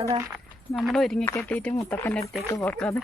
അതാ നമ്മൾ ഒരുങ്ങി കെട്ടിയിട്ട് മുത്തപ്പന്റെ അടുത്തേക്ക് പോക്കാതെ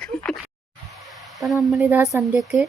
അപ്പോൾ നമ്മളിതാ സന്ധ്യക്ക്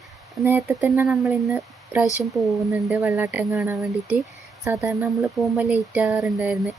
നേരത്തെ തന്നെ നമ്മൾ ഇന്ന് പ്രാവശ്യം പോകുന്നുണ്ട് വെള്ളാട്ടം കാണാൻ വേണ്ടിയിട്ട്. സാധാരണ നമ്മൾ പോകുമ്പോൾ ലേറ്റ് ആകാറുണ്ടായിരുന്നു.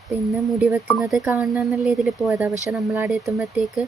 അപ്പം ഇന്ന് മുടി വെക്കുന്നത് കാണണം എന്നുള്ള ഇതിൽ പോയതാ. പക്ഷെ നമ്മളവിടെ എത്തുമ്പോഴത്തേക്ക്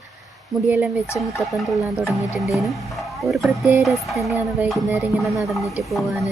മുടിയെല്ലാം വെച്ച് മുത്തപ്പൻ തുള്ളാൻ തുടങ്ങിയിട്ടുണ്ടായിരുന്നു അപ്പോൾ ഒരു പ്രത്യേക രസം തന്നെയാണ് വൈകുന്നേരം ഇങ്ങനെ നടന്നിട്ട് പോകാൻ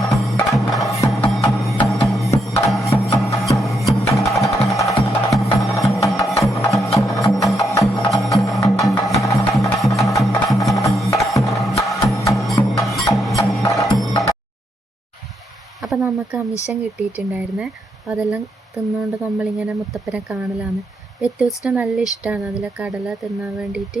അപ്പോൾ നമുക്ക് അമിഷം കിട്ടിയിട്ടുണ്ടായിരുന്നേ. അപ്പം അതെല്ലാം തിന്നുകൊണ്ട് നമ്മളിങ്ങനെ മുത്തപ്പനെ കാണലാണ്. വ്യത്യസ്തം നല്ല ഇഷ്ടമാണ് അതിലെ കടല തിന്നാൻ വേണ്ടിയിട്ട്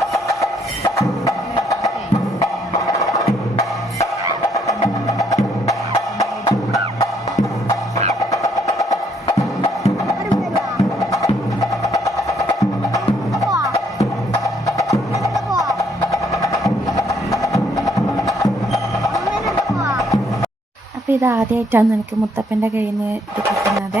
അപ്പോൾ ഇത് ആദ്യമായിട്ടാണ് എനിക്ക് മുത്തപ്പന്റെ കയ്യിൽ നിന്ന് ഇത് കിട്ടുന്നത്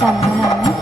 ചന്ദനാണ്.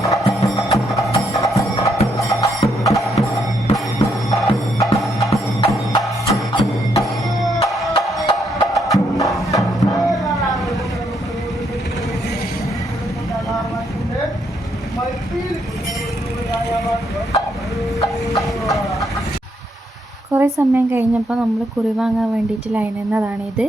കുറേ സമയം കഴിഞ്ഞപ്പോൾ നമ്മൾ കുറി വാങ്ങാൻ വേണ്ടിയിട്ട് ലൈൻ എന്നതാണിത്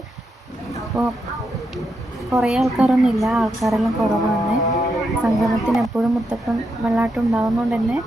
അപ്പോൾ കുറേ ആൾക്കാരൊന്നും ഇല്ല. ആൾക്കാരെല്ലാം കുറവാണ്. സംഗമത്തിന് എപ്പോഴും മുത്തപ്പം വെള്ളാട്ടം ഉണ്ടാകുന്നതുകൊണ്ട് തന്നെ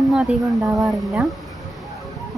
ഒന്നും അധികം ഉണ്ടാവാറില്ല.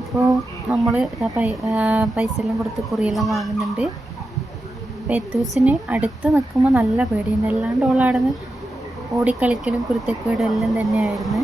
അപ്പോൾ നമ്മൾ പൈസ എല്ലാം കൊടുത്ത് കുറിയെല്ലാം വാങ്ങുന്നുണ്ട്. പെത്തൂസിന് അടുത്ത് നിൽക്കുമ്പോൾ നല്ല പേടിയുണ്ട്. അല്ലാണ്ട് ഓളാടുന്ന് ഓടിക്കളിക്കലും കുരുത്തക്കേടും എല്ലാം തന്നെയായിരുന്നു.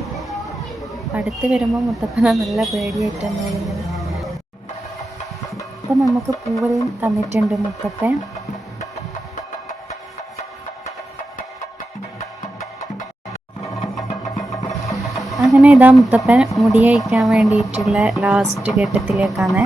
അടുത്ത് വരുമ്പോൾ മുത്തപ്പന നല്ല പേടിയായിട്ടാണ് ഓളിങ്ങനെ അപ്പം നമുക്ക് പൂവലും തന്നിട്ടുണ്ട് മുത്തത്തെ. അങ്ങനെ ഇതാ മുത്തപ്പൻ മുടി അയക്കാൻ വേണ്ടിയിട്ടുള്ള ലാസ്റ്റ് ഘട്ടത്തിലേക്കാണ്.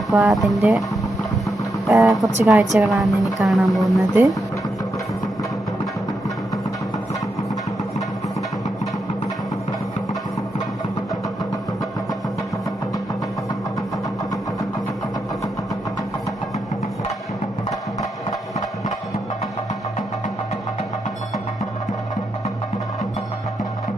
അപ്പോൾ അതിന്റെ കുറച്ച് കാഴ്ചകളാണ് ഇനി കാണാൻ പോകുന്നത്.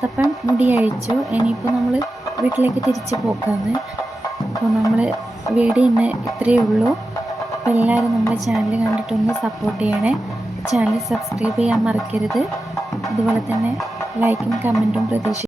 മുത്തപ്പൻ മുടി അഴിച്ചു. ഇനിയിപ്പോൾ നമ്മൾ വീട്ടിലേക്ക് തിരിച്ച് പോക്കാന്ന് അപ്പോൾ നമ്മൾ വീഡിയോ ഇന്ന് ഇത്രയേ ഉള്ളൂ. അപ്പോൾ എല്ലാവരും നമ്മുടെ ചാനൽ കണ്ടിട്ടൊന്ന് സപ്പോർട്ട് ചെയ്യണേ. ചാനൽ സബ്സ്ക്രൈബ് ചെയ്യാൻ മറക്കരുത്. അതുപോലെ തന്നെ ലൈക്കും കമന്റും പ്രതീക്ഷിക്കുന്നു